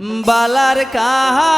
বালার কাহায়াছে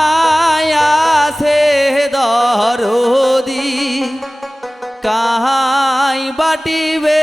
দরদি কাহাই বাটিবে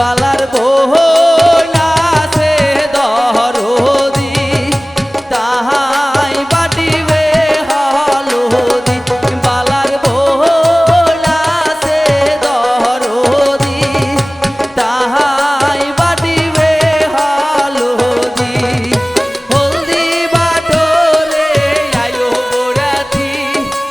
বালার বহ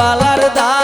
বালার দা